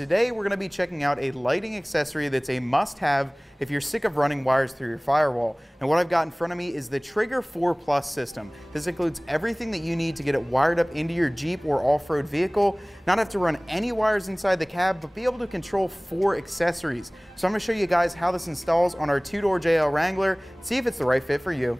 today we're going to be checking out a lighting accessory that's a must-have if you're sick of running wires through your firewall. And what I've got in front of me is the Trigger 4 Plus system. This includes everything that you need to get it wired up into your Jeep or off-road vehicle, not have to run any wires inside the cab, but be able to control four accessories. So I'm going to show you guys how this installs on our two-door JL Wrangler, see if it's the right fit for you.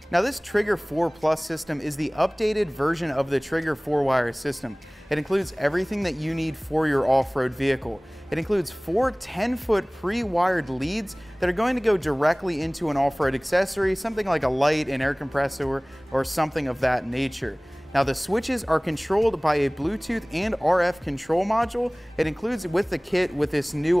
Now this Trigger 4 Plus system is the updated version of the Trigger 4 wire system. It includes everything that you need for your off-road vehicle. It includes four 10-foot pre-wired leads that are going to go directly into an off-road accessory, something like a light, an air compressor, or something of that nature. Now the switches are controlled by a Bluetooth and RF control module. It includes with the kit with this new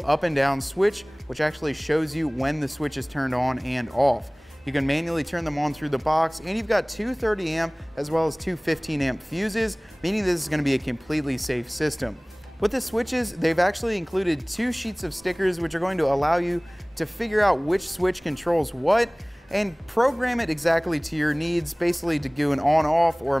up and down switch, which actually shows you when the switch is turned on and off. You can manually turn them on through the box and you've got two 30 amp as well as two 15 amp fuses, meaning this is gonna be a completely safe system. With the switches, they've actually included two sheets of stickers which are going to allow you to figure out which switch controls what and program it exactly to your needs, basically to do an on off or a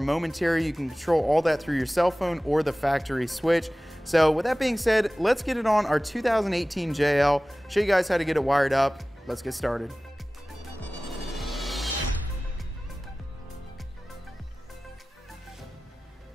momentary. You can control all that through your cell phone or the factory switch. So with that being said, let's get it on our 2018 JL, show you guys how to get it wired up. Let's get started.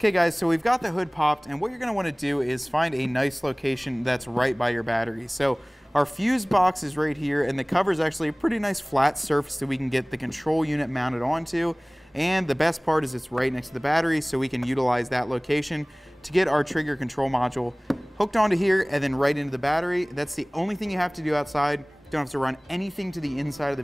Okay guys, so we've got the hood popped and what you're gonna wanna do is find a nice location that's right by your battery. So our fuse box is right here and the cover is actually a pretty nice flat surface that we can get the control unit mounted onto. And the best part is it's right next to the battery so we can utilize that location to get our trigger control module hooked onto here and then right into the battery. That's the only thing you have to do outside. You don't have to run anything to the inside of the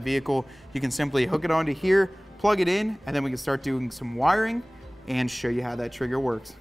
vehicle. You can simply hook it onto here, plug it in, and then we can start doing some wiring and show you how that trigger works.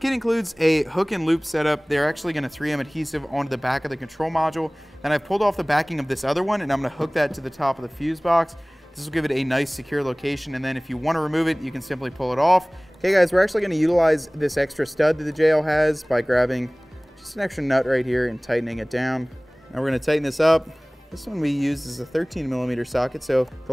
Kit includes a hook and loop setup. They're actually going to 3M adhesive onto the back of the control module. And I've pulled off the backing of this other one and I'm going to hook that to the top of the fuse box. This will give it a nice secure location and then if you want to remove it, you can simply pull it off. Okay guys, we're actually going to utilize this extra stud that the JL has by grabbing just an extra nut right here and tightening it down. Now we're going to tighten this up. This one we use is a 13 millimeter socket. So the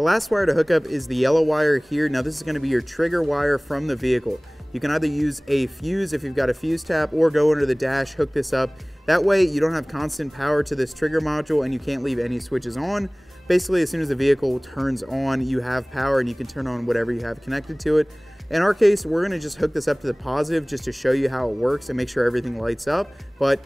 last wire to hook up is the yellow wire here. Now this is gonna be your trigger wire from the vehicle. You can either use a fuse if you've got a fuse tap or go under the dash, hook this up. That way you don't have constant power to this trigger module and you can't leave any switches on. Basically, as soon as the vehicle turns on, you have power and you can turn on whatever you have connected to it. In our case, we're gonna just hook this up to the positive just to show you how it works and make sure everything lights up, but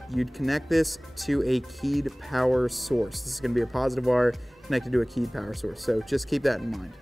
you'd connect this to a keyed power source. This is gonna be a positive wire connected to a keyed power source, so just keep that in mind.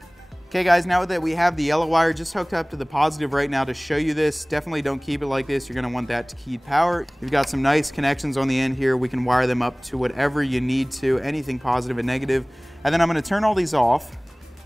Okay guys, now that we have the yellow wire just hooked up to the positive right now to show you this, definitely don't keep it like this. You're gonna want that to keyed power. You've got some nice connections on the end here. We can wire them up to whatever you need to, anything positive and negative. And then I'm gonna turn all these off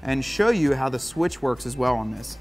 and show you how the switch works as well on this.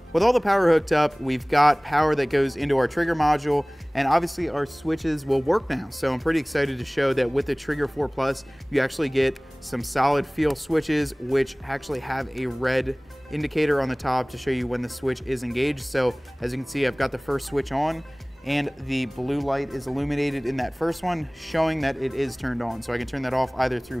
With all the power hooked up, we've got power that goes into our trigger module, and obviously our switches will work now. So I'm pretty excited to show that with the Trigger 4 Plus, you actually get some solid feel switches, which actually have a red indicator on the top to show you when the switch is engaged. So as you can see, I've got the first switch on, and the blue light is illuminated in that first one, showing that it is turned on. So I can turn that off either through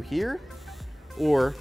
here or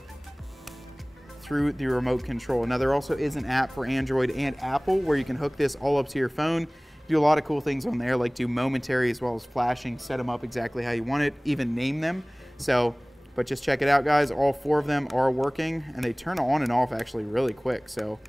through the remote control. Now there also is an app for Android and Apple where you can hook this all up to your phone. Do a lot of cool things on there like do momentary as well as flashing, set them up exactly how you want it, even name them. So, but just check it out guys, all four of them are working and they turn on and off actually really quick. So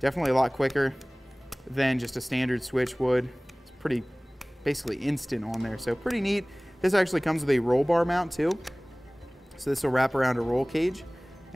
definitely a lot quicker than just a standard switch would. It's pretty basically instant on there. So pretty neat. This actually comes with a roll bar mount too. So this will wrap around a roll cage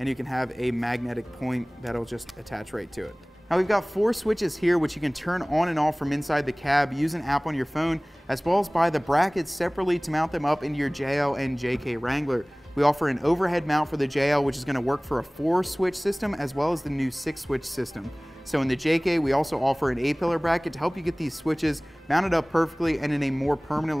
and you can have a magnetic point that'll just attach right to it. Now we've got four switches here which you can turn on and off from inside the cab, use an app on your phone, as well as buy the brackets separately to mount them up into your JL and JK Wrangler. We offer an overhead mount for the JL which is going to work for a four switch system as well as the new six switch system. So in the JK, we also offer an A-pillar bracket to help you get these switches mounted up perfectly and in a more permanent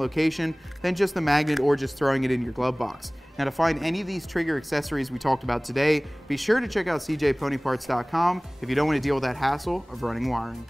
location than just the magnet or just throwing it in your glove box. Now to find any of these trigger accessories we talked about today, be sure to check out cjponyparts.com if you don't want to deal with that hassle of running wiring.